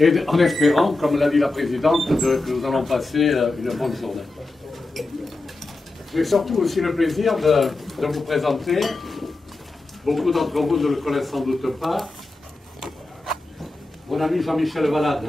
Et en espérant, comme l'a dit la présidente, que nous allons passer euh, une bonne journée. J'ai surtout aussi le plaisir de, vous présenter, beaucoup d'entre vous ne le connaissent sans doute pas, mon ami Jean-Michel Valade,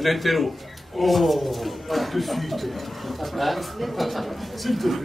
un intello. Oh, tout de suite.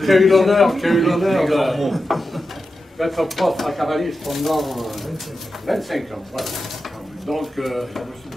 Qui a eu l'honneur, qui a eu l'honneur d'être prof à Cavalis pendant 25 ans. Donc, euh,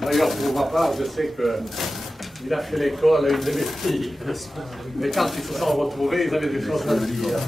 d'ailleurs, pour ma part, je sais qu'il a fait l'école à une de mes filles. Mais quand ils se sont retrouvés, ils avaient des choses à dire.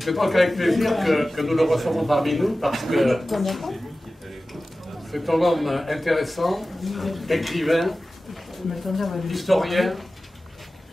C'est donc avec plaisir que, nous le recevons parmi nous parce que c'est un homme intéressant, écrivain, historien,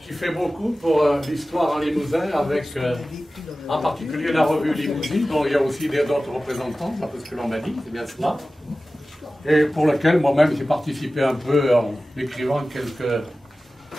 qui fait beaucoup pour euh, l'histoire en Limousin, avec euh, en particulier la revue Limousin, dont il y a aussi d'autres représentants, parce que l'on m'a dit, c'est bien cela, et pour lequel moi-même j'ai participé un peu en écrivant quelques,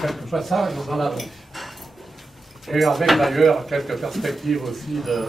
quelques passages dans la revue. Et avec d'ailleurs quelques perspectives aussi de,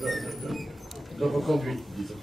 de, de reconduite, disons.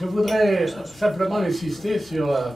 Je voudrais simplement insister sur euh,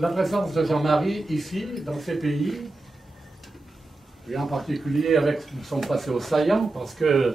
la présence de Jean-Marie ici, dans ces pays, et en particulier avec son passé au saillant, parce que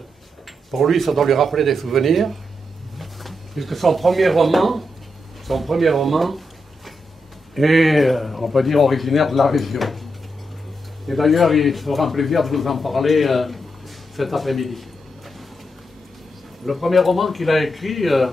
pour lui, ça doit lui rappeler des souvenirs, puisque son premier roman, son premier roman est, euh, on peut dire, originaire de la région. Et d'ailleurs, il sera un plaisir de vous en parler euh, cet après-midi. Le premier roman qu'il a écrit euh,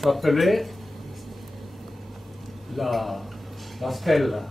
s'appelait la, la Stella.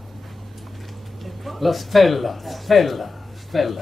La Stella, Stella, Stella.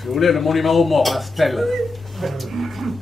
Si vous voulez, le monument aux morts, la Stella.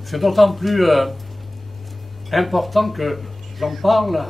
C'est d'autant plus euh, important que j'en parle,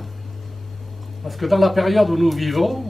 parce que dans la période où nous vivons,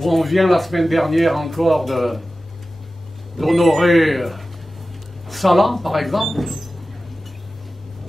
où on vient la semaine dernière encore d'honorer euh, Salan, par exemple,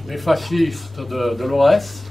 les fascistes de, de l'OS,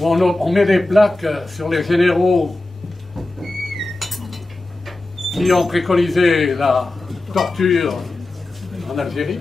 où on, met des plaques sur les généraux qui ont préconisé la torture en Algérie.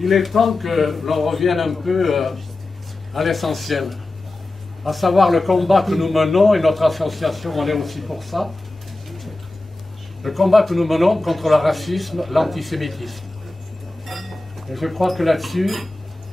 Il est temps que l'on revienne un peu euh, à l'essentiel, à savoir le combat que nous menons, et notre association en est aussi pour ça, le combat que nous menons contre le racisme, l'antisémitisme. Et je crois que là-dessus,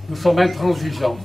nous sommes intransigeants.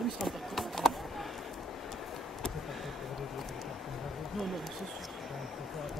Non, il sera pas Non, non, c'est sûr.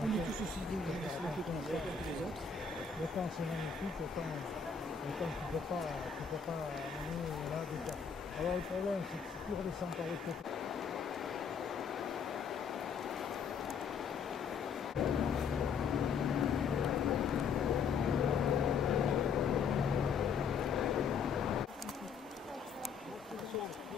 On est tous aussi dignes de se mettre dans la porte que les autres. Autant c'est magnifique, autant, autant tu ne peux pas, tu peux pas amener là des. Alors le problème, c'est que si tu redescends par le côté.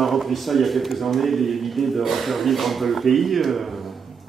On a repris ça il y a quelques années, l'idée de refaire vivre un peu le pays. Euh,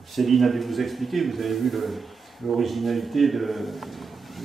Céline a dû vous expliquer, vous avez vu l'originalité de,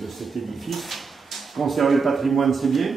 cet édifice. Conserver le patrimoine, c'est bien.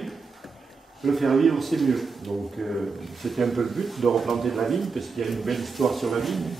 Le faire vivre, c'est mieux. Donc euh, c'était un peu le but de replanter de la vigne, parce qu'il y a une belle histoire sur la vigne.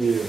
Et euh,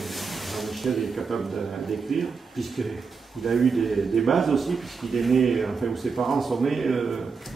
Jean-Michel est capable d'écrire, puisqu'il a eu des, bases aussi, puisqu'il est né, enfin où ses parents sont nés,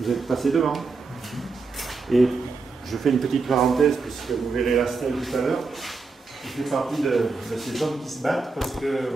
vous êtes passé devant. Et je fais une petite parenthèse, puisque vous verrez la stèle tout à l'heure. Je fais partie de, ces hommes qui se battent parce que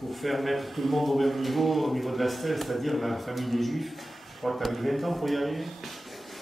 pour faire mettre tout le monde au même niveau, au niveau de la stèle, c'est-à-dire la famille des Juifs, je crois que tu as mis 20 ans pour y arriver.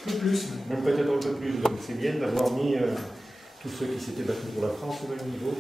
Plus plus. Même peut-être un peu plus. Donc c'est bien d'avoir mis euh, tous ceux qui s'étaient battus pour la France au même niveau.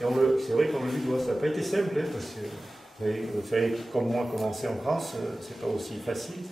Et c'est vrai qu'on le dit, ça n'a pas été simple, hein, parce que vous savez, comme moi, commencer en France, euh, c'est pas aussi facile.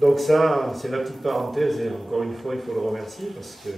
Donc ça, c'est la petite parenthèse, et encore une fois, il faut le remercier, parce que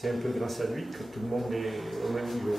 c'est un peu grâce à lui que tout le monde est au même niveau.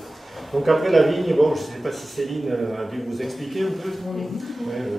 Donc après la vigne, bon, je ne sais pas si Céline a dû vous expliquer un peu. Euh,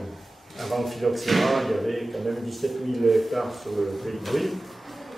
avant phylloxéra, il y avait quand même 17 000 hectares sur le pays de Brie.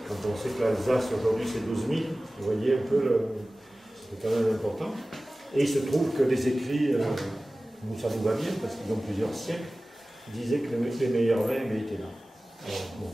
Quand on sait que l'Alsace aujourd'hui c'est 12 000, vous voyez un peu, c'est quand même important. Et il se trouve que les écrits, euh, nous ça nous va bien parce qu'ils ont plusieurs siècles, disaient que les meilleurs vins étaient là. Bon.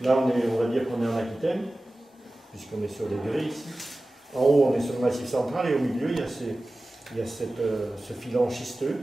Là on, est, on va dire qu'on est en Aquitaine, puisqu'on est sur les grilles ici. En haut, on est sur le massif central et au milieu, il y a, il y a cette, euh, ce filon schisteux.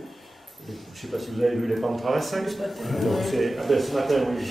Je ne sais pas si vous avez vu les pentes traversables. Ah ben, ce matin, oui.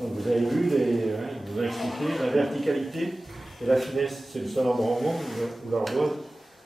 Donc vous avez vu, les, hein, vous a expliqué la verticalité et la finesse. C'est le seul endroit au monde où l'ardoise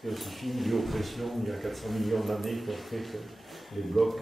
est aussi fine, due aux pressions, il y a 400 millions d'années qui ont fait que les blocs.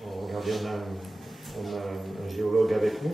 Regardez, on a, on a un géologue avec nous.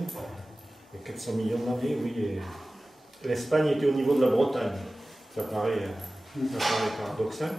Il y a 400 millions d'années, oui. L'Espagne était au niveau de la Bretagne. Ça paraît, euh, paradoxal.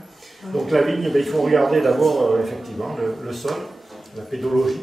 Donc la vigne, ben, il faut regarder d'abord euh, effectivement le, sol, la pédologie,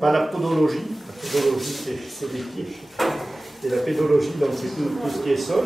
pas la podologie, la pédologie c'est des pieds, et la pédologie donc c'est tout, ce qui est sol,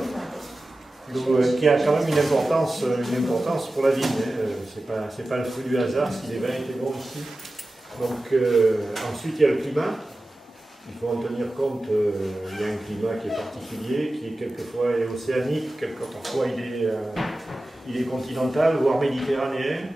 euh, qui a quand même une importance, une importance pour la vigne. Hein. C'est pas, pas le fruit du hasard si les vins étaient bons ici. Donc ensuite il y a le climat, il faut en tenir compte, euh, il y a un climat qui est particulier, qui est quelquefois océanique, quelquefois il est, euh, il est continental, voire méditerranéen.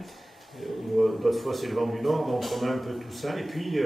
Euh, d'autres fois c'est le vent du nord, donc on a un peu tout ça. Et puis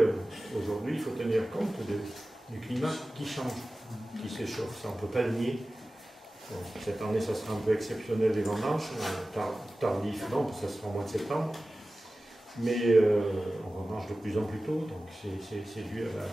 aujourd'hui il faut tenir compte du climat qui change, qui s'échauffe, ça on ne peut pas le nier. cette année ça sera un peu exceptionnel les vendanges, tardif non, ça sera au mois de septembre. Mais on remange de plus en plus tôt, donc c'est dû à la,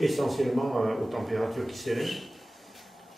essentiellement euh, aux températures qui s'élèvent.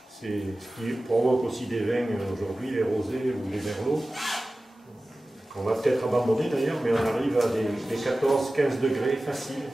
C'est ce qui provoque aussi des vins euh, aujourd'hui, les rosés ou les merlots, qu'on va peut-être abandonner d'ailleurs, mais on arrive à des, 14-15 degrés faciles.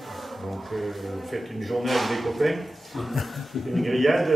Donc euh, vous faites une journée avec des copains, une grillade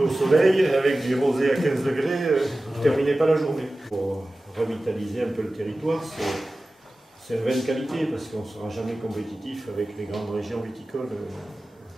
au soleil, avec du rosé à 15 degrés, vous ne terminez pas la journée. Pour revitaliser un peu le territoire, c'est une vaine qualité parce qu'on ne sera jamais compétitif avec les grandes régions viticoles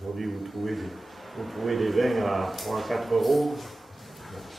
Aujourd'hui, vous trouvez, des, vous trouvez des vins à 3 à 4 euros.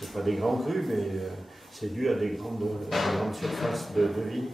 Ce pas des grands crus, mais euh, c'est dû à des grandes, grandes surfaces de, vie,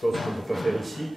chose qu'on ne peut pas faire ici.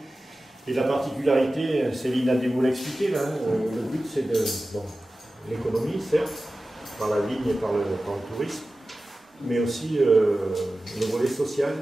Et la particularité, Céline a dû vous l'expliquer, là, euh, le but c'est de l'économie, certes, par la vigne et par le, tourisme, mais aussi euh, le volet social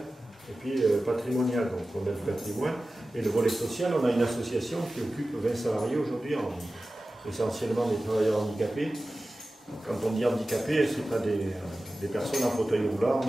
et puis patrimonial. Donc on a du patrimoine. Et le volet social, on a une association qui occupe 20 salariés aujourd'hui en essentiellement des travailleurs handicapés. Quand on dit handicapés, ce n'est pas des, personnes en fauteuil roulant,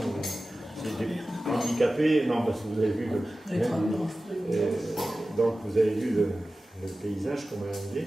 c'est des handicapés, non, parce que vous avez vu le, euh, donc vous avez vu le, paysage, comme on dit,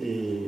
et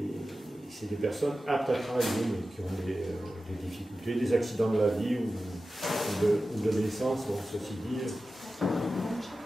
c'est des personnes aptes à travailler, mais qui ont des, euh, difficultés, des accidents de la vie ou, de, de, naissance, ceci dit,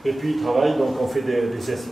et puis ils travaillent, donc on, fait des,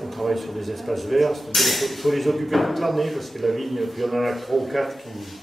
on travaille sur des espaces verts, il faut, les occuper toute l'année parce que la vigne, puis on en a trois ou quatre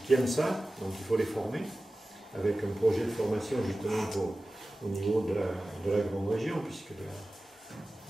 qui, aiment ça, donc il faut les former avec un projet de formation justement au niveau de la, grande région, puisque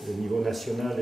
le, niveau national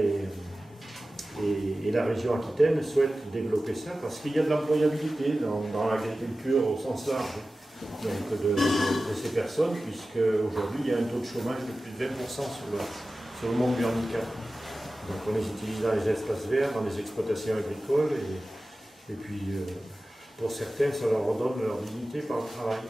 et, la région Aquitaine souhaitent développer ça parce qu'il y a de l'employabilité dans, l'agriculture au sens large de, ces personnes, puisque aujourd'hui il y a un taux de chômage de plus de 20% sur le, monde du handicap. Donc on les utilise dans les espaces verts, dans les exploitations agricoles, et, puis euh, pour certains, ça leur redonne leur dignité par le travail.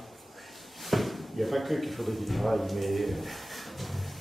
Il n'y a pas que qu'il faudrait qu'ils travaillent, mais,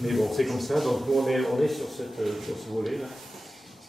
mais bon, c'est comme ça. Donc nous, on est, on est sur, sur ce volet-là,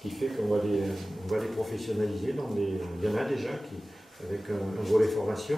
qui fait qu'on va les, va les professionnaliser. Il y en a déjà qui, avec un, volet formation.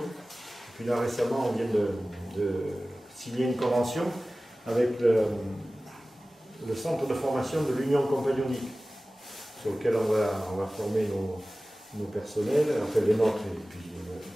puis là, récemment, on vient de, signer une convention avec le, centre de formation de l'Union compagnonique, sur lequel on va, on va former nos, nos personnels, enfin les nôtres et puis,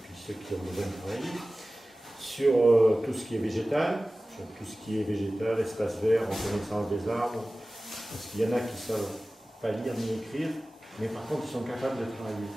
puis, ceux qui ont besoin de travailler, sur euh, tout ce qui est végétal, sur tout ce qui est végétal, espace vert, reconnaissance des arbres, parce qu'il y en a qui savent pas lire ni écrire, mais par contre ils sont capables de travailler.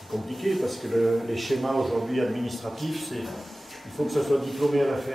C'est compliqué parce que les schémas aujourd'hui administratifs, c'est il faut que ce soit diplômé à la fin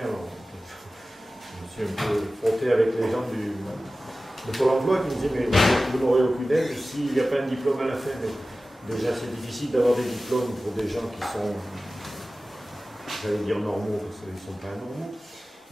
suis un peu frotté avec les gens du, de Pôle emploi qui me disaient Mais vous n'aurez aucune aide s'il n'y a pas un diplôme à la fin. Mais déjà, c'est difficile d'avoir des diplômes pour des gens qui sont j'allais dire normaux, parce qu'ils ne sont pas normaux,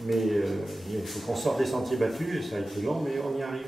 mais euh, il faut qu'on sorte des sentiers battus, et ça a été long, mais on y arrive.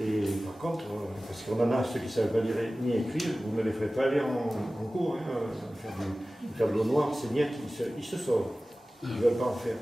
Et par contre, euh, parce qu'on en a ceux qui ne savent pas lire ni écrire, vous ne les ferez pas aller en, cours, hein, faire du, tableau noir, c'est bien qu'ils se, ils se sauvent, ils ne veulent pas en faire.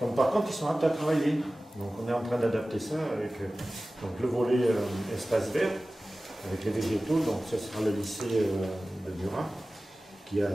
Donc, par contre, ils sont aptes à travailler. Donc on est en train d'adapter ça avec donc, le volet espace vert, avec les végétaux, donc ce sera le lycée de Murat qui a,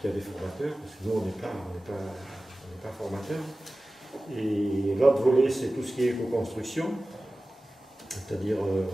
qui a des formateurs, parce que nous, on n'est pas, pas, pas formateurs. Et l'autre volet, c'est tout ce qui est éco-construction, c'est-à-dire, euh,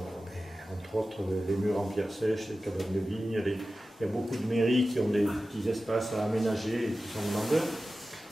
entre autres, les murs en pierre sèche, les cabanes de vigne. Il y a beaucoup de mairies qui ont des petits espaces à aménager et qui sont demandeurs.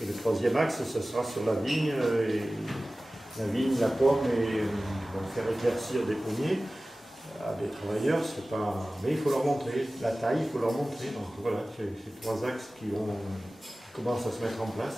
Et le troisième axe, ce sera sur la vigne, euh, la vigne, la pomme, et euh, faire éclaircir des pommiers à des travailleurs, c'est pas. Mais il faut leur montrer la taille, il faut leur montrer. Donc voilà, c'est trois axes qui, ont, commencent à se mettre en place.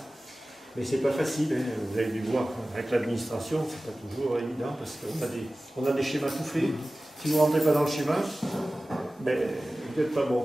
Mais c'est pas facile, hein. vous avez dû voir avec l'administration, c'est pas toujours évident parce qu'on a des, schémas tout faits. Si vous ne rentrez pas dans le schéma, ben, vous n'êtes pas bon.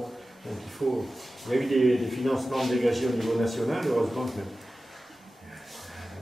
Donc il faut. Il y a eu des, financements dégagés au niveau national, heureusement que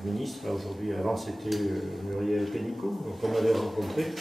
la ministre, aujourd'hui, avant c'était euh, Muriel Pénicaud, donc on avait rencontré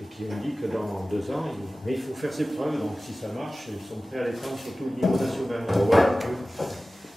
et qui ont dit que dans deux ans, mais il faut faire ses preuves, donc si ça marche, ils sont prêts à les prendre sur tout le niveau national.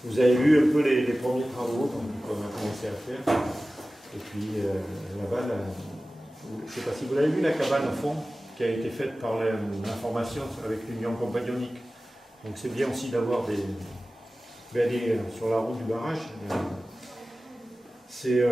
Vous avez vu un peu les, premiers travaux qu'on a commencé à faire. Et puis euh, là-bas, je ne sais pas si vous l'avez vu, la cabane au fond, qui a été faite par l'information avec l'Union compagnonique. Donc c'est bien aussi d'avoir des, ben, euh, sur la route du barrage. Euh, c'est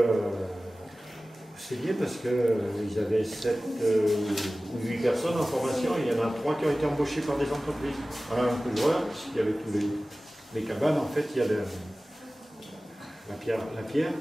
c'est bien parce qu'ils euh, avaient 7 euh, ou 8 personnes en formation, il y en a 3 qui ont été embauchés par des entreprises. Un couvreur, puisqu'il y avait tous les, cabanes, en fait, il y a la pierre,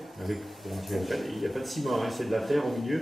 il n'y a pas de ciment, hein, c'est de la terre au milieu,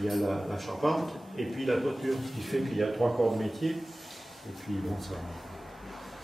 il y a la, charpente, et puis la toiture, ce qui fait qu'il y a trois corps de métier, et puis bon, ça,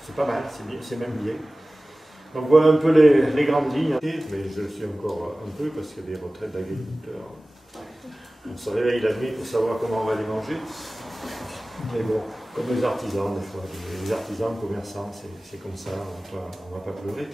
c'est pas mal, c'est même bien. Donc voilà un peu les, grandes lignes. Mais je le suis encore un peu parce qu'il y a des retraites d'agriculteurs. On se réveille la nuit pour savoir comment on va les manger. Mais bon, comme les artisans, des fois. Les artisans, commerçants, c'est comme ça, on ne va pas pleurer.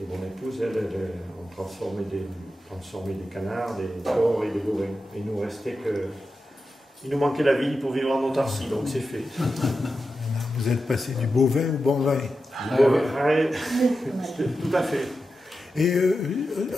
Et mon épouse, elle, elle, on transformait des, transformait des canards, des porcs et des bovins. Il nous restait que. Il nous manquait la vie pour vivre en autarcie, donc c'est fait. Vous êtes passé du bovin au bon vin. tout à fait. Et euh,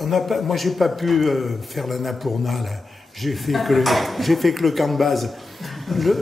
on a pas, moi, j'ai pas pu euh, faire la Napurna, là. J'ai fait, que le, fait que le camp de base.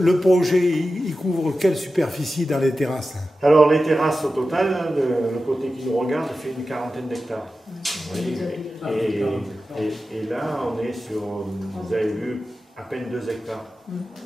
Le, projet, il, couvre quelle superficie dans les terrasses Alors, les terrasses, au total, le, côté qui nous regarde, fait une quarantaine d'hectares. et, et, là, on est sur, vous avez vu, à peine 2 hectares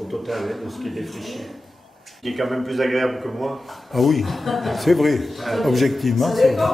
au total hein, de ce qui est défriché qui est quand même plus agréable que moi. Ah oui, c'est vrai. Objectivement, c'est vrai.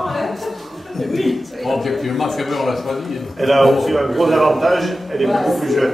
Eh oui, objectivement, c'est vrai, on l'a choisi. Hein. Elle a aussi un gros avantage, elle est beaucoup plus jeune.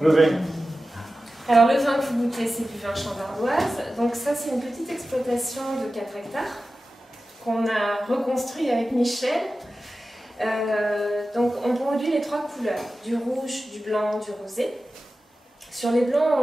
Le vin. Alors le vin que vous goûtez, c'est du vin chambardoise. Donc ça, c'est une petite exploitation de 4 hectares qu'on a reconstruit avec Michel. Euh, donc on produit les trois couleurs, du rouge, du blanc, du rosé. Sur les blancs,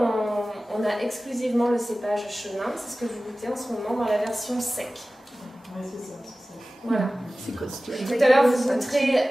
on, a exclusivement le cépage chenin, c'est ce que vous goûtez en ce moment dans la version sec. Oui, c'est ça, Voilà. Tout à l'heure, vous goûterez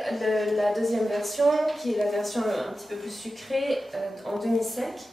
la deuxième version, qui est la version un petit peu plus sucrée, euh, en demi-sec.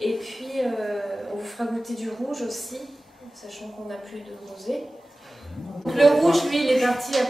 Et puis, euh, on vous fera goûter du rouge aussi, sachant qu'on n'a plus de rosé. Le rouge, lui, il est parti à,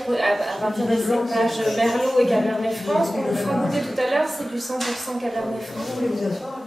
partir des cépages Merlot et Cabernet Franc. Ce qu'on vous fera goûter tout à l'heure, c'est du 100% Cabernet Franc.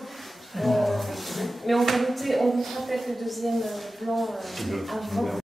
Euh, mais on, va goûter, on goûtera peut-être le deuxième blanc euh, avant.